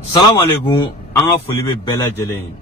salamu aleykum an ka foli bɛ bɛɛ lajɛlen ye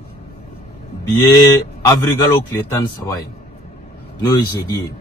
bi ye avirigalo tile tan ni saba ye n'o ye zedi ye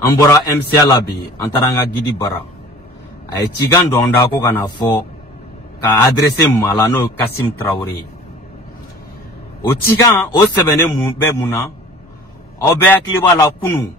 an bɔra mca la bi an taara an ka gidi bara a ye cikan dɔn da ko ka na fɔ ka adrese maa la n'o ye kasim tarawele ye o cikan o sɛbɛnnen mun bɛ mun na aw bɛɛ hakili b'a la kunun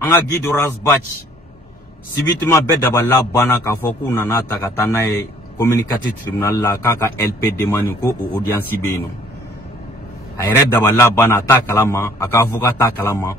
an ka gidi rasbach sibitima bɛɛ dabala banna k'a fɔ k'u nana ta ka taa n'a ye communicati tribunal la k'a ka lp demande ko o audience bɛ yen nɔ a yɛrɛ dabala banna a t'a kalama a ka avocat t'a kalama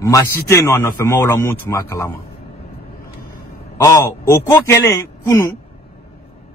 maa si tɛ yen nɔ a nɔfɛmaw la mun tun b'a kalama ɔ o ko kɛlen kunu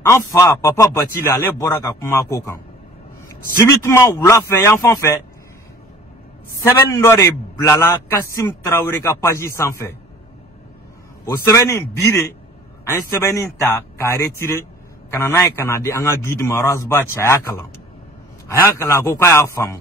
an fa papa batile ale bɔra ka kuma ko kan sibitima wula fɛ yan fan fɛ sɛbɛnni dɔ de bilala kasim tarawele ka paji sanfɛ o sɛbɛnni bi de an ye sɛbɛnni ta k'a retire ka na n'a ye ka na di an ka guide ma rasba cɛ a y'a kalan a y'a kalan a ko k'a y'a faamu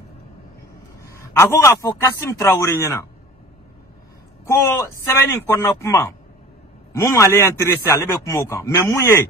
a ko k'a fɔ kasim tarawele ɲɛna ko sɛbɛnni in kɔnɔna kuma mun m'ale interese ale bɛ kuma o kan mɛ mun ye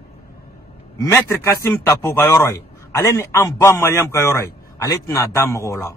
mɛtre kasim tapo ka yɔrɔ ye ale ni an ba mariam ka yɔrɔ ye ale tɛna da mɔgɔw la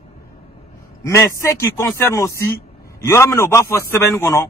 mɛ ce qui concerne aussi yɔrɔ min na u b'a fɔ sɛbɛnni kɔnɔ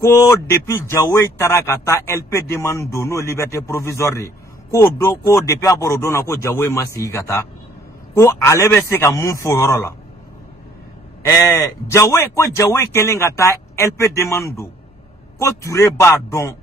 ko depuis jawoyi taara ka taa lp demande don n'o liberté provisoire de ye k'o don ko depuis a bɔra o don na ko jawoyi ma sigi ka taa ko ale bɛ se ka mun fɔ o yɔrɔ la ɛɛ jawe ko jawe kɛlen ka taa lp demande don ko ture b'a dɔn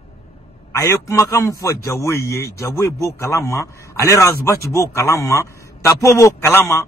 a ye kumakan min fɔ jawe ye jawe b'o kalan ma ale razbaci b'o kalan ma tapo b'o kalan ma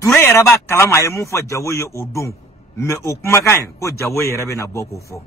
ture yɛrɛ b'a kalan ma a ye mun fɔ jawe ye o don mɛ o kumakan ye ko jawe yɛrɛ bɛna bɔ k'o fɔ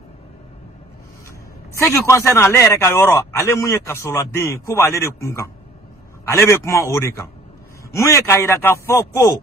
ce qui concerne ale yɛrɛ ka yɔrɔ ale mun ye kasoladen ye ko b'ale de kun kan ale bɛ kuma o de kan mun ye k'a jira k'a fɔ ko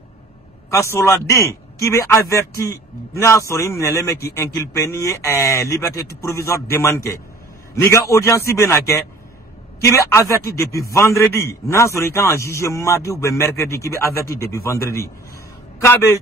ka soladen k'i bɛ averti n'a sɔrɔ i minɛlen bɛ k'i inculper n'i ye ɛɛ liberté provisoire demande kɛ n'i ka audience bɛ na kɛ k'i bɛ averti depuis vendredi n'a sɔrɔ i kan ka juger mardi ou bien mercredi k'i bɛ averti depuis vendredi k'a bɛ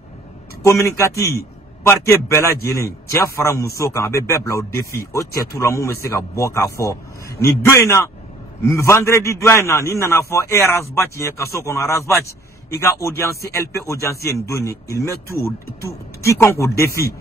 communicati parquet bɛɛ lajɛlen cɛ fara muso kan a bɛ bɛɛ bila o defi o cɛ t'u la mun bɛ se ka bɔ k'a fɔ nin don in na vendredi don in na nin nana fɔ e ye arazbac ye kaso kɔnɔ arazbac i ka audience LP audience ye nin don ye il met tout tout quiconque au défi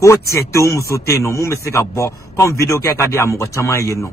ko cɛ tɛ o muso tɛ yen nɔ mun bɛ se ka bɔ comme video kɛ ka di a mɔgɔ caman ye yen nɔ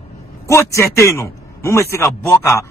ko cɛ tɛ yen nɔ mun bɛ se ka bɔ ka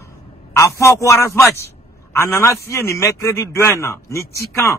a fɔ ko arasbaci a nana fiyɛ nin mercredi dɔ in na ni cikan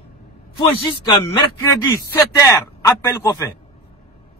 fo jusqu'à mercredi 7 heures appel kɔfɛ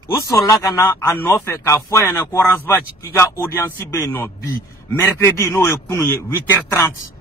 u sɔrɔla ka na a nɔfɛ k'a fɔ a ɲɛna ko rasbach k'i ka audience bɛ yen nɔ bi mercredi n'o ye kunu ye 8h30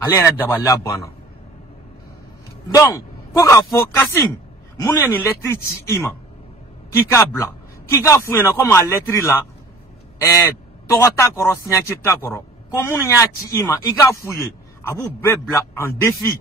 ale yɛrɛ dabaliya banna donc ko k'a fɔ kasim minnu ye nin lɛtiri ci i ma k'i k'a bila k'i k'a f'u ɲɛna komi a lɛtiri la ɛɛ tɔgɔ t'a kɔrɔ siɲɛci t'a kɔrɔ ko minnu y'a ci i ma i k'a f'u ye a b'u bɛɛ bila en défi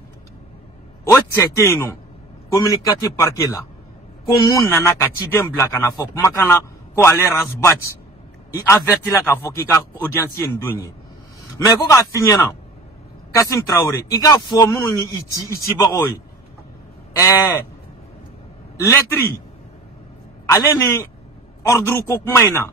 o cɛ tɛ yen nɔ communicati parquet la ko mun nana ka ciden bila ka na fɔ kumakan na ko ale rasbach i avertila k'a fɔ k'i ka audience ye nin don ye mɛ ko k'a fi ɲɛna kasim tarawele i k'a fɔ minnu ye i ci i cibagaw ye ɛɛ lɛtiri ale ni ordre ko kuma in na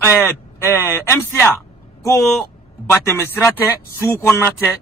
ɛɛ ɛɛ mca ko batɛmɛsira tɛ sugu kɔnɔna tɛ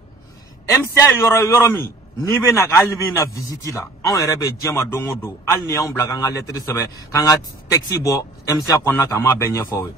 mca yɔrɔ yɔrɔ min n'i bɛ na ka hali min na visiti la anw yɛrɛ bɛ diɲɛ ma don o don hali ni y'anw bila k'an ka lɛtiri sɛbɛn k'an ka tɛkisi bɔ mca kɔnɔna k'an b'a bɛɛ ɲɛfɔ aw ye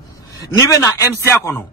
n'i bɛ na mca kɔnɔ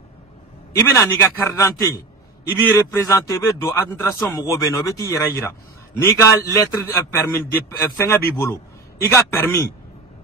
i bɛ na n'i ka karidante ye i b'i reprezante i bɛ don administration mɔgɔw bɛ yen nɔ i bɛ t'i yɛrɛ yira n'i ka lɛtiri eh, pɛrimi eh, fɛngɛ b'i bolo i ka pɛrimi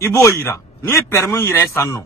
i b'o yira n'i ye pɛrimi yira ye san nɔ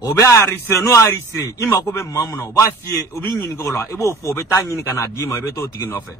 o bɛ arisire n'o arisire i mako bɛ maa mun na o b'a f'i ye o b'i ɲininka o la i b'o fɔ o bɛ taa ɲini ka n'a d'i ma i bɛ t'o tigi nɔfɛ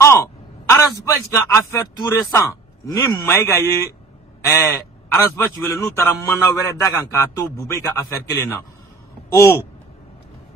ɔ arasibasi ka affaire tout récent ni mayiga ye ɛɛ arasibasi wele n'u taara mana wɛrɛ da kan k'a to bube ka affaire kelen na o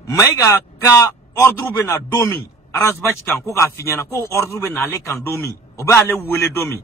mayiga ka ordre bɛ na don min arazbac kan ko k'a fi ɲɛna ko ordre bɛ n'ale kan don min o b'ale wele don min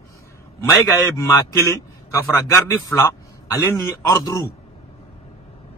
mayiga ye maa kelen ka fara garidi fila ale ni ordre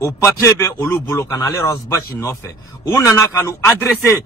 o papiye bɛ olu bolo ka na ale arazbac nɔfɛ u nana ka n'u adresse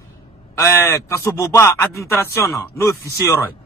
ɛɛ kasoboba administration na n'o ye fise yɔrɔ ye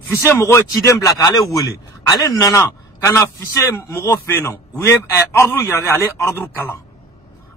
fise mɔgɔw ye ciden bila k'ale wele ale nana ka na fise mɔgɔw fɛ yen nɔ u ye ordre yira ale ye ordre kalan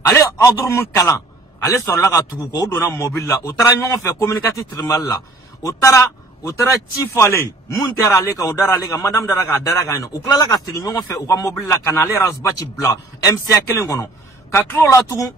ale ye ordre min kalan ale sɔrɔla ka tugu kɔ o donna mɔbili la o taara ɲɔgɔn fɛ kominikati tirimali la o taara o taara ci fɔ ale ye mun tɛra ale kan o dara ale kan madamu dara k'a dara kan yen nɔ u tilala ka segin ɲɔgɔn fɛ u ka mɔbili la ka na ale rasba ci bila mca kelen kɔnɔ ka tila o la tugun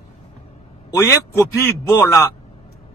o ye kopi bɔ o la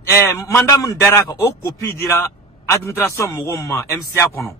ɛɛ madamu dara kan o kopi dira administration mɔgɔw ma MCA kɔnɔ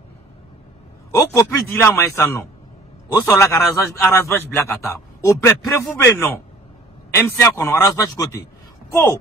o kopi dila ma ye sisan nɔ o sɔrɔla ka arasvage bila ka taa o bɛɛ perefu bɛ yen nɔ MCA kɔnɔ arasvage ko ten ko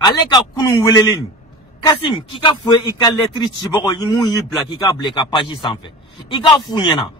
ale ka kunun weleli nin kasim k'i ka fɔ i ka lɛtiri cibagaw mun y'i bila k'i ka bila i ka paji sanfɛ i k'a f'u ɲɛna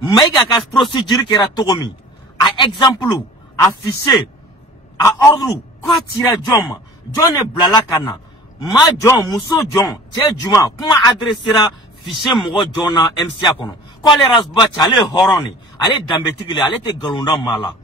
mayiga ka procédure kɛra cogo min a exemple a fichier a ordre ko a cira jɔn ma jɔn de bilala ka na maa jɔn muso jɔn cɛ juma kuma adressera fichier mɔgɔ jɔn na MCA kɔnɔ ko ale rasba cɛ ale ye hɔrɔn de ale danbetigi de ale tɛ nkalonda maa la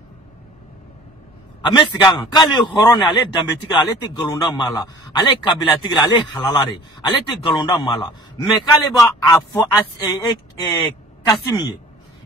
a bɛ segin a kan k'ale ye hɔrɔn de ale danbetigi de ale tɛ nkalonda maa la ale ye kabilatigi de ale ye halala de ale tɛ nkalonda maa la mɛ k'ale b'a a fɔ kasi min ye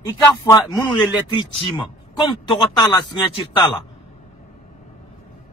i k'a fɔ minnu ye lɛtiri ci ma komi tɔgɔ t'a la siɲɛci t'a la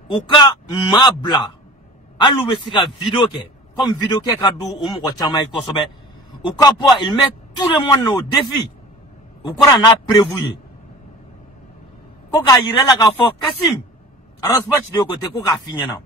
u ka maa bila hali n'u bɛ se ka video kɛ komi video kɛ ka di u mɔgɔ caman ye kosɛbɛ u ka bɔ il met tout le monde au défi u kɔrɔ n'a prevu ye ko k'a yira la k'a fɔ kasim rasbach de ko tɛ ko k'a f'i ɲɛna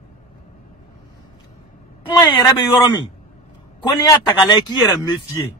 kuma in yɛrɛ bɛ yɔrɔ min ko n'i y'a ta k'a lajɛ k'i yɛrɛ méfier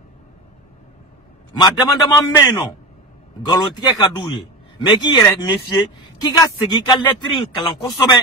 maa dama dama bɛ yen nɔ nkalontigɛ ka d'u ye mɛ k'i yɛrɛ mefiye k'i ka segin i ka lɛtiri in kalan kosɛbɛ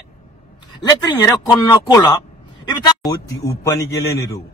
lɛtiri in yɛrɛ kɔnɔna ko la i bɛ taa o ti u panikelen de don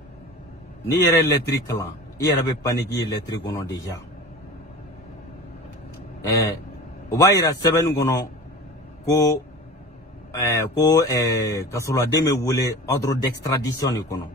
n'i yɛrɛ lɛtiri kalan i yɛrɛ bɛ paniki ye lɛtiri kɔnɔ deja ɛɛ o b'a yira sɛbɛnni kɔnɔ ko eh, ko eh, kasoladen bɛ wele ordre d'extradition de kɔnɔ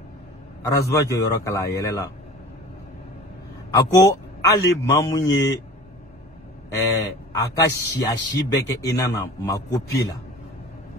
arazuba jɔyɔrɔ kala a yɛlɛ la a ko hali maa mun ye eh, a ka si a si bɛɛ kɛ ena na ma kopiye la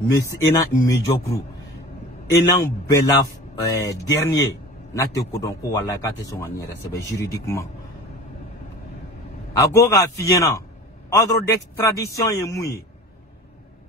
mais ena mejɔkuru enan bɛɛ la eh, dernier n'a tɛ ko dɔn ko walayi k'a tɛ sɔn ka nin yɛrɛ sɛbɛn juridiquement a ko k'a f'i ɲɛna ordre d'extradition ye mun ye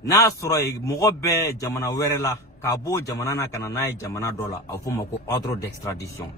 n'a sɔrɔ ye mɔgɔ bɛ jamana wɛrɛ la k'a b'o jamana na ka na n'a ye jamana dɔ la a bɛ f'o ma ko ordre d'extradition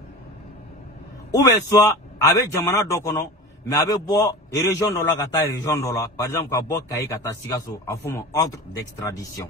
ou bien soit a bɛ jamana dɔ kɔnɔ mais a bɛ bɔ région dɔ la ka taa région dɔ la par exemple ka bɔ Kayi ka taa Sikaso a bɛ f'o ma ordre d'extradition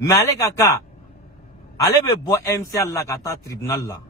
mais ale ka cas ale bɛ bɔ MCA la ka taa tribunal la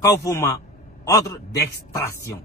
k'aw f'o ma ordre d'extraction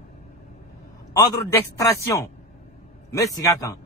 ordre d'extraction n bɛ sigi a kan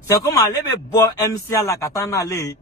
c'est comme ale bɛ bɔ MCA la ka taa n'ale ye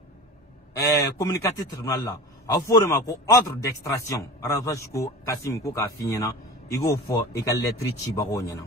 ɛɛ communicatif tribunal la a bɛ fɔ o de ma ko ordre d'extraction Razwash ko Kassim ko k'a f'i ɲɛna i k'o fɔ i ka lɛtiri cibagaw ɲɛna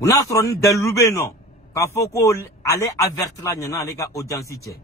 u n'a sɔrɔ ni dalilu bɛ yen nɔ k'a fɔ ko ale avertila ɲana ale ka audience cɛ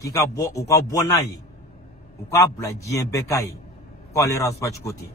k'i ka bɔ u ka bɔ n'a ye u k'a bila diɲɛ bɛɛ ka ye ko ale raspaci ko ten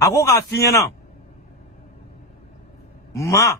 a ko k'a f'i ɲɛna ma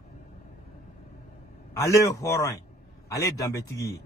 ale ye hɔrɔn ye ale ye danbetigi ye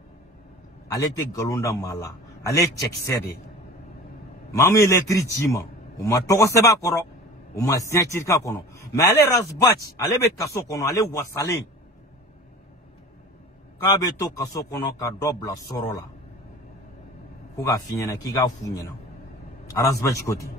ale tɛ nkalon da maa la ale ye cɛkisɛ de ye maa min ye lɛtiri ci ma u ma tɔgɔ sɛbɛn a kɔrɔ u ma siɲɛciri k'a kɔnɔ mɛ ale rasbac ale bɛ kaso kɔnɔ ale wasalen k'a bɛ to kaso kɔnɔ ka dɔ bila sɔrɔ la ko k'a f'i ɲɛna k'i k'a f'u ɲɛna aransibaci ko ten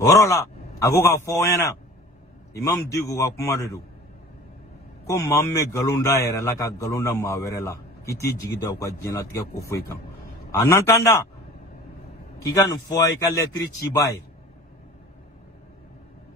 o yɔrɔ la a ko k'a fɔ aw ɲɛna imam diku ka kuma de don ko maa min bɛ nkalon da a yɛrɛ la ka nkalon da maa wɛrɛ la k'i t'i jigi da u ka diɲɛlatigɛ ko foyi kan a nantanda k'i ka nin fɔ a ye i ka lɛtiri cibaa ye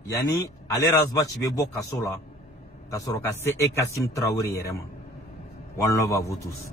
yanni ale razbach bɛ bɔ kaso la ka sɔrɔ ka se e kasim tarawele yɛrɛ ma one love à vous tous